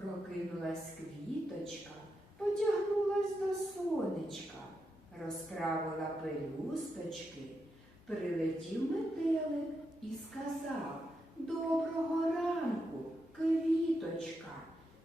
Прокинулась квіточка, потягнулась до сонечка, розправила пелюсточки, прилетів метелик і сказав Доброго ранку, квіточка.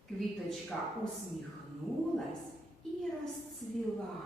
Квіточка усміхнулась і розцвіла.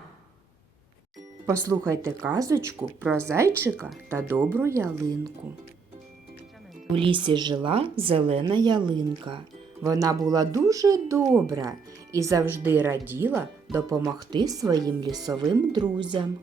Послухайте казочку про зайчика та добру ялинку. У лісі жила зелена ялинка. Вона була дуже добра і завжди раділа допомогти своїм лісовим друзям.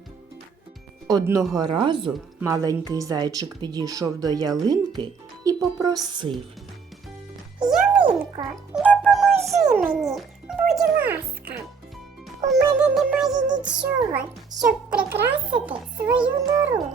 Одного разу маленький зайчик підійшов до ялинки і попросив. Ялинко, допоможи мені, будь ласка. У мене немає нічого, щоб прикрасити свою нору.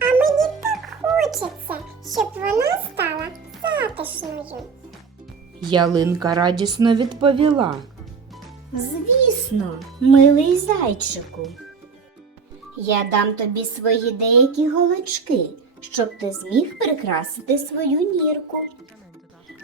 А мені так хочеться, щоб вона стала затишною. Ялинка радісно відповіла. Звісно, милий зайчику. Я дам тобі свої деякі голочки, щоб ти зміг прикрасити свою нірку.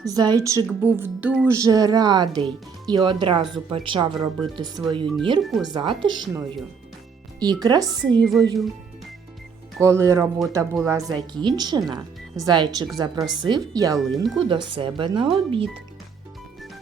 Зайчик був дуже радий і одразу почав робити свою нірку затишною і красивою. Коли робота була закінчена, зайчик запросив ялинку до себе на обід.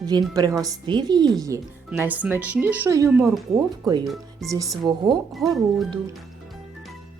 Він пригостив її найсмачнішою морковкою зі свого городу.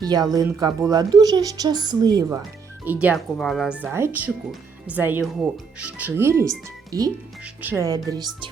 Ялинка була дуже щаслива і дякувала зайчику за його щирість і щедрість.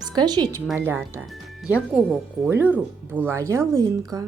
Скажіть, малята, якого кольору була ялинка?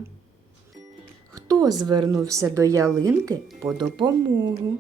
Хто звернувся до ялинки по допомогу?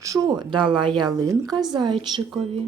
Що дала ялинка зайчикові?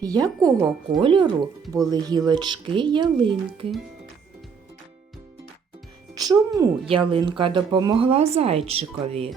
Якого кольору були гілочки ялинки? Чому ялинка допомогла зайчикові?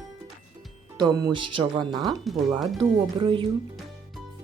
Тому що вона була доброю.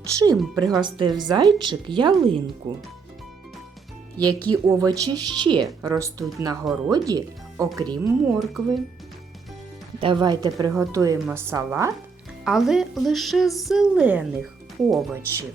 Чим пригостив зайчик ялинку? Які овочі ще ростуть на городі, окрім моркви? Давайте приготуємо салат, але лише з зелених овочів.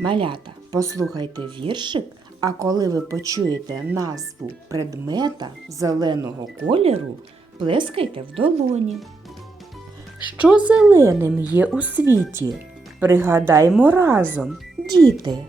Малята, послухайте віршик, а коли ви почуєте назву предмета зеленого кольору, плескайте в долоні. Що зеленим є у світі? Пригадаймо разом, діти.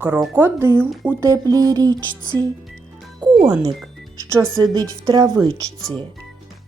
Крокодил у теплій річці, коник, що сидить в травичці,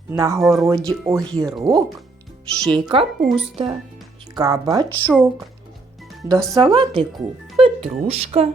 на городі огірок, ще й капуста, й кабачок, до салатику петрушка,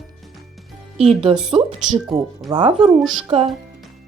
і до супчику лаврушка,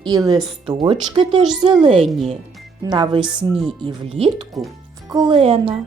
і листочки теж зелені, навесні і влітку вклена.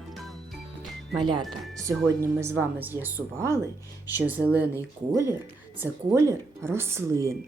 Малята, сьогодні ми з вами з'ясували, що зелений колір це колір рослин.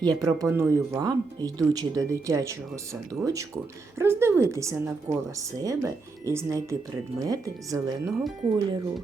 Я пропоную вам, йдучи до дитячого садочку, роздивитися навколо себе і знайти предмети зеленого кольору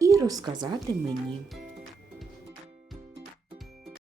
і розказати мені.